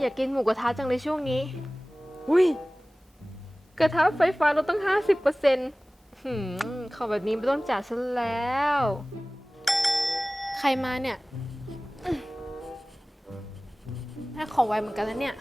อยากกินหมูกระทะจังเลยช่วงนี้ อุ้ย กระทะไฟฟ้าเราต้อง50%หืมของแบบนี้ไม่ต้องจ่ายฉันแล้ว ใครมาเนี่ยอืมน่าของไวเหมือนกันแล้วเนี่ย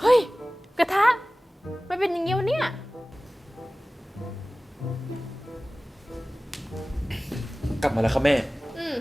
เฮ้ย กระทะ มันเป็นอย่างนี้วะเนี่ย กลับมาแล้วครับแม่ อืม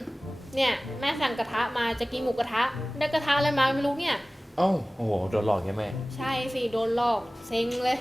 เนี่ยแม่สั่งกระทะมาจะกินหมูกระทะ ได้กระทะอะไรมาไม่รู้เนี่ย เอ้าโอ้โหโดนหลอกไงแม่ ใช่สิโดนหลอกเซ็งเลย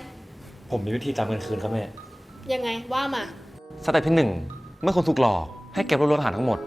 ผมมีวิธีตามเงินคืนครับแม่ ยังไงว่ามา สเต็ปที่1เมื่อคนถูกหลอกให้เก็บรวบรวมหลักฐานทั้งหมด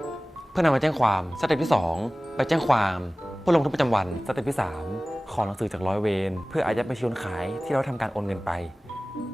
เพื่อนำมาแจ้งความสเต็ปที่2ไปแจ้งความเพื่อลงทุนประจำวันสเต็ปที่3ขอหนังสือจากร้อยเวรเพื่ออายัดบัญชีคนขายที่เราทำการโอนเงินไป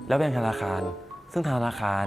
แล้วไปยังธนาคาร ซึ่งธนาคาร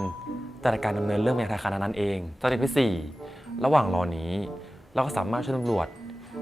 จัดการดำเนินเรื่องไปยังธนาคารนั้นๆเองสเต็ปที่ 4 ระหว่างรอนี้ เราก็สามารถช่วยตำรวจ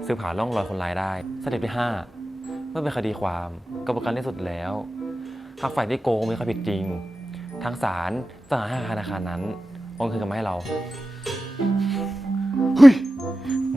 สืบหาร่องรอยคนร้ายได้สเต็ปที่ 5 เมื่อเป็นคดีความกระบวนการที่สุดแล้ว หากฝ่ายที่โกงมีความผิดจริง ทางศาลจะหาให้ธนาคารนั้นโอนคืนกลับมาให้เรา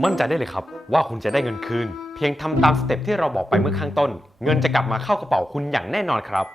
มั่นใจได้เลยครับ ว่าคุณจะได้เงินคืน เพียงทำตามสเต็ปที่เราบอกไปเมื่อข้างต้น เงินจะกลับมาเข้ากระเป๋าคุณอย่างแน่นอนครับ